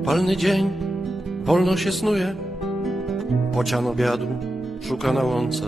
Upalny dzień, wolno się snuje, bocian obiadu szuka na łące.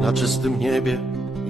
Na czystym niebie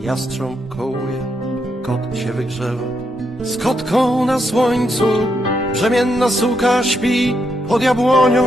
jastrząb kołuje, kot się wygrzewa. Z kotką na słońcu brzemienna suka śpi pod jabłonią.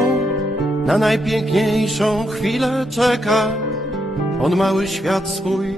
Na najpiękniejszą chwilę czeka. On mały świat swój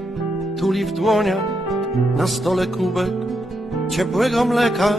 tuli w dłoniach, na stole kubek ciepłego mleka.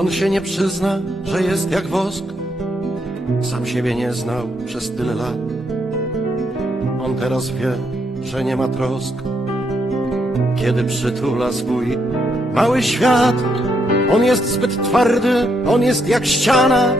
On się nie przyzna, że jest jak wosk. Sam siebie nie znał przez tyle lat. On teraz wie, że nie ma trosk. Kiedy przytula swój mały świat, on jest zbyt twardy, on jest jak ściana.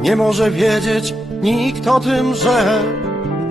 Nie może wiedzieć nikt o tym, że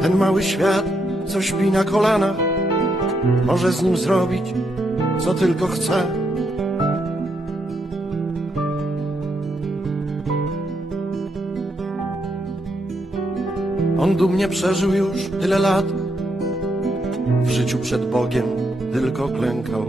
ten mały świat, co śpi na kolanach, może z nim zrobić, co tylko chce. On dumnie przeżył już tyle lat. W życiu przed Bogiem tylko klękał,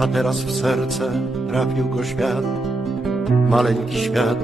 a teraz w serce trafił go świat. Maleńki świat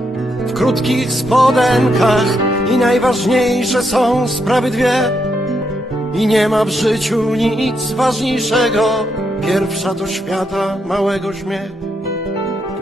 w krótkich spodenkach i najważniejsze są sprawy dwie. I nie ma w życiu nic ważniejszego. Pierwsza to świata małego śmiech,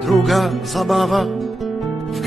druga zabawa w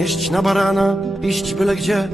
Nieść na barana, iść byle gdzie,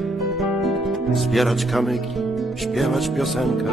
zbierać kamyki, śpiewać piosenkę,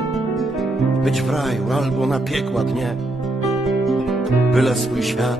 być w raju albo na piekła dnie, byle swój świat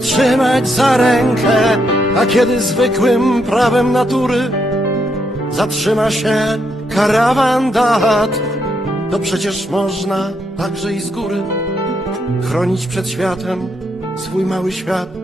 trzymać za rękę, a kiedy zwykłym prawem natury zatrzyma się karawan dat, to przecież można także i z góry chronić przed światem swój mały świat.